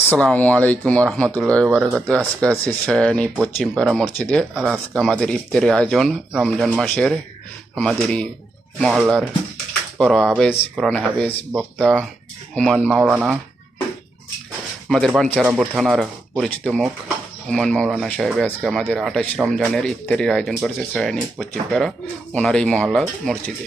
আসসালামু আলাইকুম রহমতুল্লাহ বারকাত আজকে আছি সয়ানি পশ্চিমপাড়া মসজিদে আর আজকে আমাদের ইফতারের আয়োজন রমজান মাসের। আমাদের এই মহল্লার বড় হাবেজ কোরআন হাবেজ বক্তা হুমান মাওলানা, আমাদের বাঞ্চারামপুর থানার পরিচিত মুখ হুমান মাওলানা সাহেব আজকে আমাদের আঠাশ রমজানের ইফতারির আয়োজন করেছে সয়ানি পশ্চিমপাড়া ওনার এই মহল্লা মসজিদে।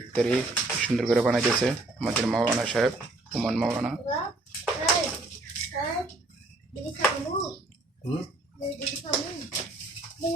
ইফতারি সুন্দর করে বানাইতেছে আমাদের মাওলানা সাহেব হুমান মাওলানা।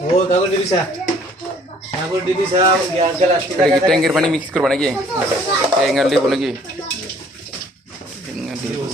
ও ঠাকুর ডিবিসা ঠাকুর ডিবিসা গ্যাস গেল আসতে এটা কি ট্যাঙ্কের পানি মিক্স করবা নাকি? ট্যাঙ্গার লিব নাকি? ট্যাঙ্গার লিবো।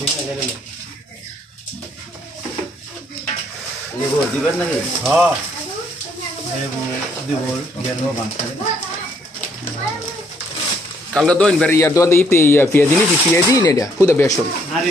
লেবু দিবেন নাকি? হ্যাঁ। লেবু দিব গেল বাংলা কালকে দোন বের ইয়ার দোন ইতে ইয়া পেঁয়াজি নিছি পেঁয়াজি নেডা খুদা বেসন আর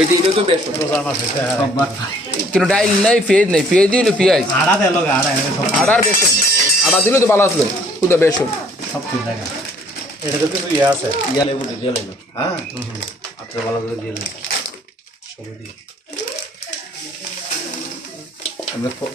এটা এটা তো বেসন হইতে কিন্তু ডাইল নাই পেঁয়াজ নাই পেঁয়াজি পেঁয়াজ দেলো আড়া এনে আড়ার বেসন আড়া দিলে তো ভালো আসবে খুদা বেসন সব ঠিক এটা তো কিছু ইয়ে আছে ইয়া লেবু দিয়ে লেবু হ্যাঁ আচ্ছা ভালো করে দিয়ে লেবু সবই দিয়ে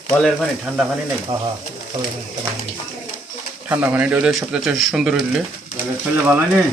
কলের পানি ঠান্ডা পানি নেই হ্যাঁ হ্যাঁ পানি ঠান্ডা হলে সবচেয়ে সুন্দর হইলে কলের ফেলে ভালো নেই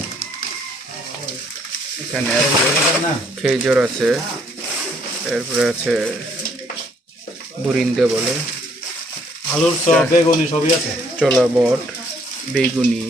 এখানে না খেজুর আছে। এরপরে আছে বুরিন্দে বলে। আলুর চপ বেগুনি সবই আছে? চলা বট বেগুনি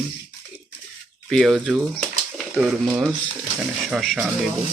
পেঁয়াজু তরমুজ এখানে শসা লেবু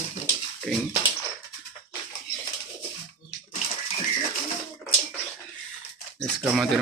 আমাদের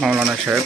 মাওলানা সাহেব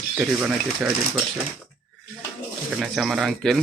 ইফতারি বানাইতেছে আয়োজন করছে এখানে আছে আমার আঙ্কেল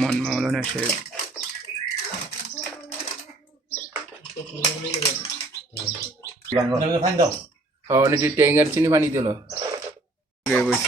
মন মাওলানা সাহেব। ফাইন দাও খাওয়ানো যে ট্যাঙ্গার চিনি পানি দিল।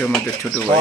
আমাদের ছোট ভাই।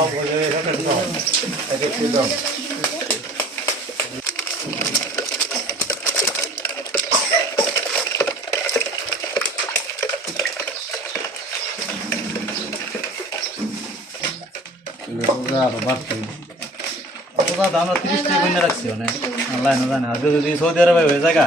আমরা তিরিশ টাকা কিনে রাখছি মানে। আল্লাহ না জানে আর যদি সৌদি আরবে হয়ে জায়গা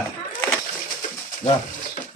যা।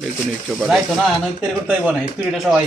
বেগুনির চোপা যাই তো না না ইফতারি করতে হইব না ইফতারিটা সবাই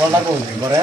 বলটা কোন ঘরে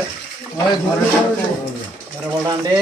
ঘরে বলটা আনডে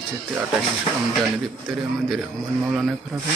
মসজিদে আঠাশ রমজানের ইফতারে আমাদের হুমান মাওলানা করাবে।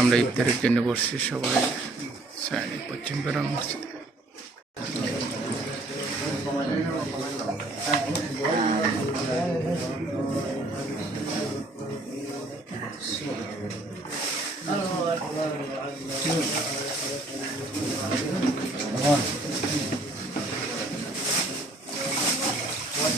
আমরা ইফতারের জন্য বসছি সবাই। পশ্চিম পাড়া মসজিদে।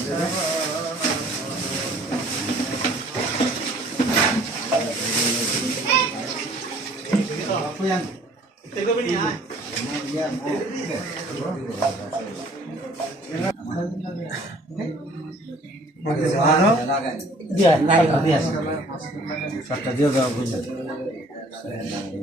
দিয়া নাই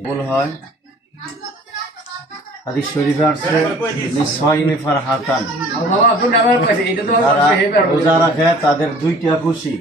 ভুল হয়। আসছে রোজা রাখে তাদের দুইটা খুশি।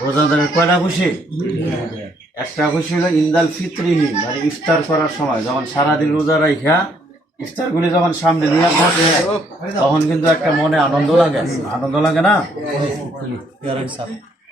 রোজাদারের কয়টা খুশি? একটা হলো ইন্দাল ফিত্রিহি মানে ইফতার করার সময়, যখন সারাদিন রোজা রাইখা, ইফতারগুলি যখন সামনে নিয়ে বসে, তখন কিন্তু একটা মনে আনন্দ লাগে। আনন্দ লাগে না?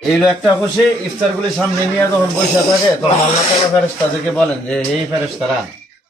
এই হলো একটা খুশি, ইফতারগুলি সামনে নিয়ে যখন বসে থাকে, তখন আল্লাহ তালা ফেরেস্তাদেরকে বলেন যে, এই ফেরেস্তারা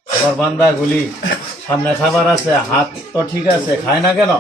আমার বান্দাগুলি সামনে খাবার আছে, হাত তো ঠিক আছে, খায় না কেন?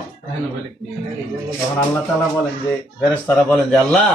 তখন আল্লাহ তালা বলেন যে ফেরেস্তারা বলেন যে, আল্লাহ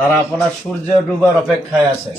তারা আপনার সূর্য ডুবার অপেক্ষায় আছে।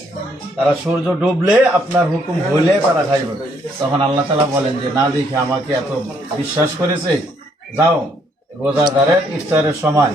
তারা সূর্য ডুবলে আপনার হুকুম হইলে তারা খাইবে। তখন আল্লাহ তালা বলেন যে না দেখে আমাকে এত বিশ্বাস করেছে? যাও রোজাদারের ইফতারের সময়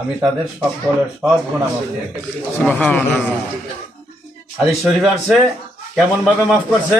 আমি তাদের সকলের সব গুণা মাফ হাদিস শরীফ আসছে কেমন ভাবে মাফ করছে?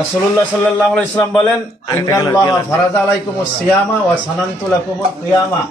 রাসূলুল্লাহ সাল্লাল্লাহু আলাইহি ইসলাম বলেন ইন্নাল্লাহ ফারাজা আলাইকুম সিয়ামা ওয়া সানানতু লাকুম কিয়ামা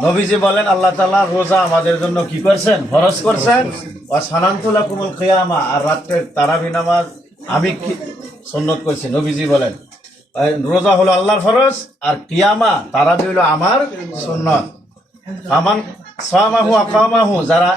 নবীজি বলেন, আল্লাহ তালা রোজা আমাদের জন্য কি করছেন? ফরজ করছেন? ওয়া সানানতু লাকুমুল কিয়ামা, আর রাত্রের তারাবি নামাজ আমি কি সুন্নত করছি? নবীজি বলেন রোজা হলো আল্লাহর ফরজ, আর কিয়ামা, তারাবি হলো আমার সুন্নত। আমান সামাহু আকামাহু যারা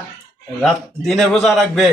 রাত, দিনে রোজা রাখবে,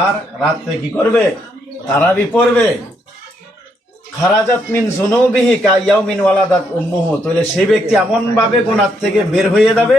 আর রাত্রে কি করবে? তারাবি পড়বে। খারাজাত মিন জুনুবিহি কা ইয়াউমিন ওয়ালাদাত উম্মুহু। তাহলে সেই ব্যক্তি এমন ভাবে গুনাহ থেকে বের হয়ে যাবে,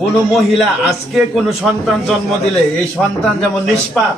কোন মহিলা আজকে কোন সন্তান জন্ম দিলে, এই সন্তান যেমন নিষ্পাপ,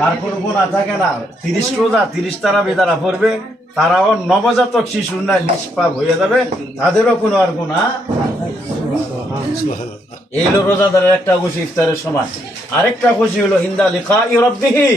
তার কোনো গুনাহ থাকে না। তিরিশ রোজা, তিরিশ তারা পড়বে, তারাও নবজাতক শিশু না, নিষ্পাপ হয়ে যাবে, তাদেরও কোনো আর গুনাহ এই রোজাদারের একটা খুশি ইফতারের সময়। আরেকটা খুশি হলো ইন্দা লিখা ইরব্বিহি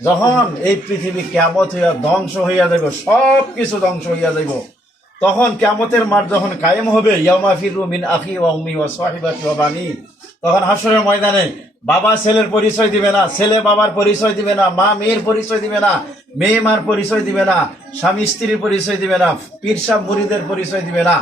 যখন এই পৃথিবী ক্যামত হইয়া ধ্বংস হইয়া যাইব সব কিছু ধ্বংস হইয়া যাইব, তখন ক্যামতের মাঠ যখন কায়েম হবে ইয়ামা ফিরু মিন আখি ওয়া উমি ওয়া সাহিবাতি ওয়া বানি তখন হাসরের ময়দানে বাবা ছেলের পরিচয় দিবে না ছেলে বাবার পরিচয় দিবে না মা মেয়ের পরিচয় দিবে না মেয়ে মার পরিচয় দিবে না স্বামী স্ত্রীর পরিচয় দিবে না পীর সাহ মুরিদের পরিচয় দিবে না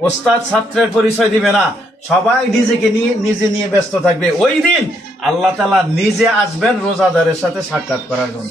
ওস্তাদ ছাত্রের পরিচয় দিবে না সবাই নিজেকে নিয়ে নিজে নিয়ে ব্যস্ত থাকবে। ওই দিন আল্লাহ তালা নিজে আসবেন রোজাদারের সাথে সাক্ষাৎ করার জন্য।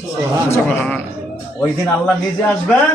ওই দিন আল্লাহ নিজে আসবেন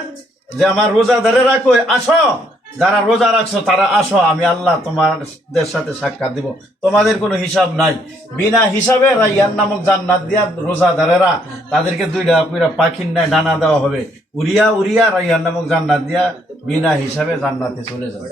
যে আমার রোজাদারেরা কই? আসো। যারা রোজা রাখছো, তারা আসো, আমি আল্লাহ তোমাদের সাথে সাক্ষাৎ দিব। তোমাদের কোনো হিসাব নাই। বিনা হিসাবে রাইয়ান নামক জান্নাত দিয়া রোজাদারেরা তাদেরকে দুইটা কুইরা পাখির নাই ডানা দেওয়া হবে। উড়িয়া উড়িয়া রাইয়ান নামক জান্নাত দিয়া বিনা হিসাবে জান্নাতে চলে যাবে।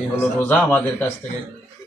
এই হলো রোজা। আমাদের কাছ থেকে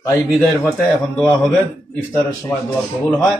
তাই বিদায়ের পথে এখন দোয়া হবে। ইফতারের সময় দোয়া কবুল হয়।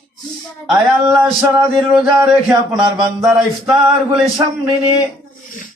আয় আল্লাহ সারাদিন রোজা রেখে আপনার বান্দারা ইফতার গুলি সামনে নিয়ে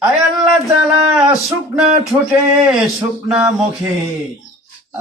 আয় আল্লাহ তালা শুকনা ঠোঁটে শুকনা মুখে।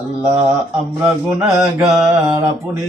আল্লাহ আমরা গুনাগার আপনি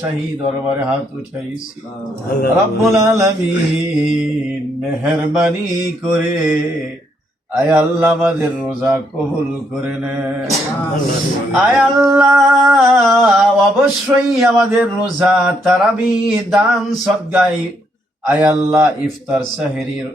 শাহী দরবারে হাত উঠাইছি। রব্বুল আলামিন মেহরবানি করে আয় আল্লাহ আমাদের রোজা কবুল করে নেয় আয় আল্লাহ অবশ্যই আমাদের রোজা তারাবি দান সদ্গাই। আয় আল্লাহ ইফতার সাহেরির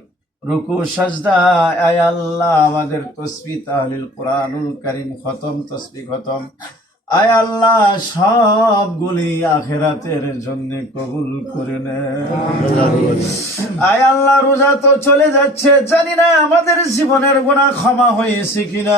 রুকু সাজদা। আয় আল্লাহ আমাদের তসবি তাহলিল কোরআনুল করিম খতম তসবি খতম। আয় আল্লাহ, সবগুলি আখেরাতের জন্য কবুল করে আয় আল্লাহ, রোজা তো চলে যাচ্ছে, জানি না আমাদের জীবনের গোনা ক্ষমা হয়েছে কিনা।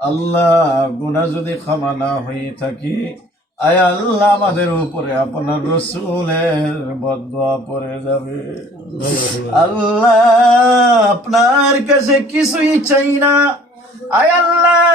আল্লাহ, গুনাহ যদি ক্ষমা না হয়ে থাকি, আয় আল্লাহ, আমাদের উপরে আপনার রসুলের বদয়া পড়ে যাবে। আল্লাহ, আপনার কাছে কিছুই চাই না। আল্লাহ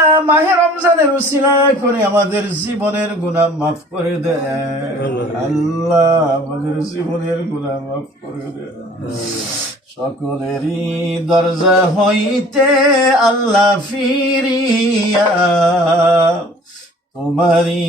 আমাদের মাফ দেয় আল্লাহ, আমাদের মাফ দেয় সকলেরই দরজা হইতে আল্লাহ ফিরিয়া তোমারি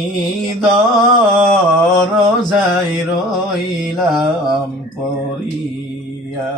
দরজাই রইলাম পরিয়া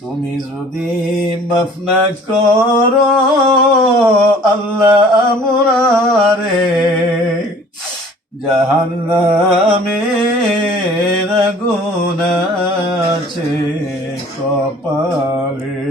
তুমি যদি মাফ না করো, আল্লাহ আমরারে জাহান্নামের আগুন আছে কপালে,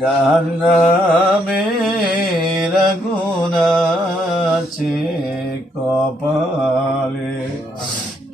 জাহান্নামের আগুন আছে কপালে।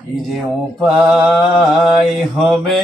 কি যে উপায় হবে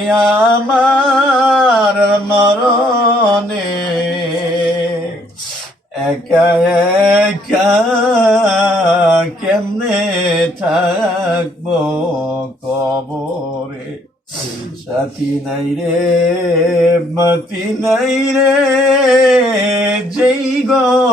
আমার মরণে। একা একা কেমনে থাকব কবরে? সাথী নাই রে মতি নাই রে, যেই গরে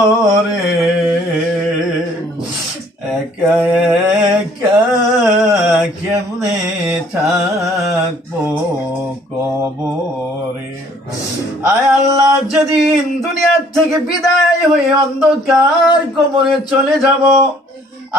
থেকে বিদায় হয়ে অন্ধকার কোমরে চলে যাব।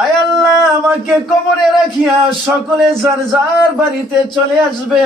আয় আল্লাহ, আমাকে কবরে রাখিয়া সকলে যার যার বাড়িতে চলে আসবে।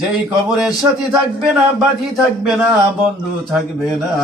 যেই কবরের সাথী থাকবে না বাটি থাকবে না, বন্ধু থাকবে না,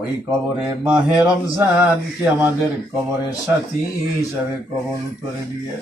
ওই কবরে মাহে রমজান কি আমাদের কবরের সাথী হিসাবে কবল করে দিয়ে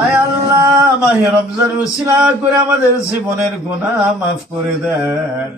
আয় আল্লাহ, মাহে রমজান উসিলা করে আমাদের জীবনের গুণা মাফ করে দেন।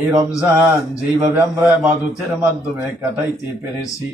এই রমজান যেইভাবে আমরা মাদুতের মাধ্যমে কাটাইতে পেরেছি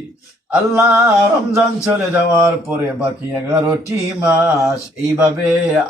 আল্লাহ রমজান চলে যাওয়ার পরে বাকি এগারোটি মাস এইভাবে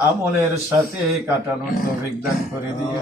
আমলের সাথে কাটানোর দান করে দিয়ে।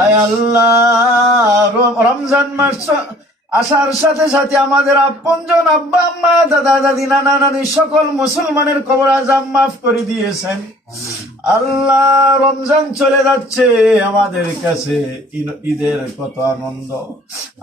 আয় আল্লাহ রমজান মাস আসার সাথে সাথে আমাদের আপনজন আব্বা, আম্মা, দাদা, দাদি, নানা, নানি সকল মুসলমানের কবর আজাম মাফ করে দিয়েছেন। আল্লাহ রমজান চলে যাচ্ছে আমাদের কাছে। ঈদের কত আনন্দ।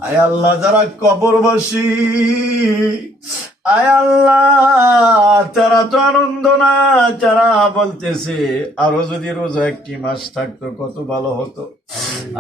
আয় আল্লাহ যারা কবরবাসী আয় আল্লাহ তারা তো আনন্দ না, যারা বলতেছে, আরও যদি রোজা একটি মাস থাকতো, কত ভালো হতো।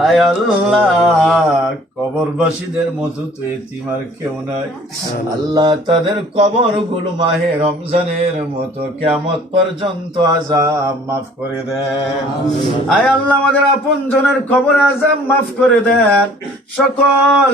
আয় আল্লাহ, কবরবাসীদের মতো তো এতিমার কেউ নাই। আল্লাহ তাদের কবরগুলো মাহে রমজানের মতো কেমত পর্যন্ত আজাব মাফ করে দেন। আয় আল্লাহ, আমাদের আপন জনের কবর আজাব মাফ করে দেন। সকল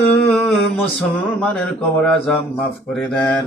মুসলমানের কবর আজাব মাফ করে দেন।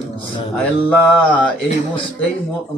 আল্লাহ। এই এই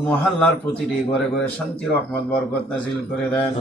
মহল্লার প্রতিটি ঘরে ঘরে শান্তি রহমত বরকত নাজিল করে দেন।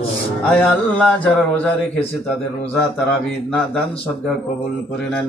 আয় আল্লাহ যারা রোজা রেখেছে তাদের রোজা তারাবি না দান সদ্গা কবুল করে নেন।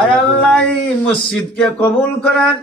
আয় আল্লাহ এই মসজিদকে কবুল করেন।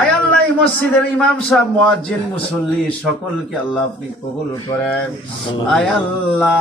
আয় আল্লাহ এই মসজিদের ইমাম সাহেব মুয়াজ্জিন মুসল্লি সকলকে আল্লাহ আপনি কবুল করেন। আয় আল্লাহ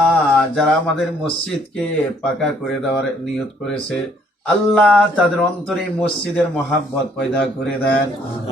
যারা আমাদের মসজিদকে পাকা করে দেওয়ার নিয়ত করেছে আল্লাহ তাদের অন্তরে মসজিদের মহাব্বত পয়দা করে দেন।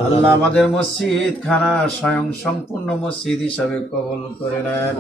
আল্লাহ আমাদের মসজিদ খানা স্বয়ং সম্পূর্ণ মসজিদ হিসাবে কবল করে নেন।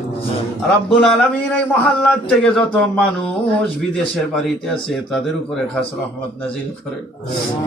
রব্বুল আলমীর এই মহাল্লার থেকে যত মানুষ বিদেশের বাড়িতে আছে, তাদের উপরে খাস রহমত নাজিল করে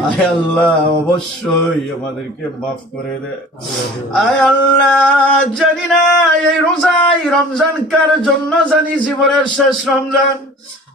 আয় আল্লাহ, অবশ্যই আমাদেরকে মাফ করে দে। আয় আল্লাহ, জানি না এই রোজাই রমজান কার জন্য জানি জীবনের শেষ রমজান।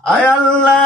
আয় আল্লাহ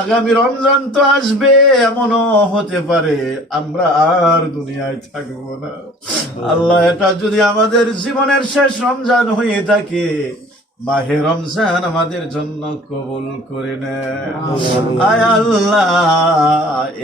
আগামী রমজান তো আসবে এমনও হতে পারে আমরা আর দুনিয়ায় থাকব না। আল্লাহ এটা যদি আমাদের জীবনের শেষ রমজান হয়ে থাকে মাহে রমজান আমাদের জন্য কবুল করে আয় আল্লাহ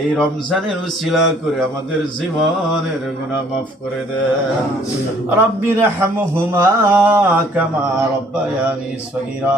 এই রমজানের উসিলা করে আমাদের জীবনের গুণা মাফ করে দেন রব্বির হামহুমা কামা রব্বায়ানি সগীরা।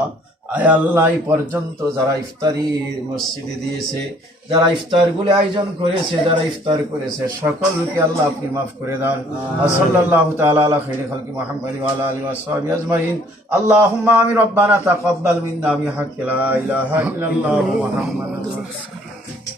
আয় আল্লাহ পর্যন্ত যারা ইফতারি মসজিদে দিয়েছে যারা ইফতার গুলি আয়োজন করেছে যারা ইফতার করেছে সকলকে আল্লাহ আপনি মাফ করে দেন। আসল্লাহ তালা খাইরি খালকি মুহাম্মাদি ওয়া আলা সাহবিহি আজমাইন। আল্লাহ আমি রব্বানা তাকাব্বাল মিন্না আমি লা ইলাহা ইল্লাল্লাহু মুহাম্মাদুর রাসূলুল্লাহ।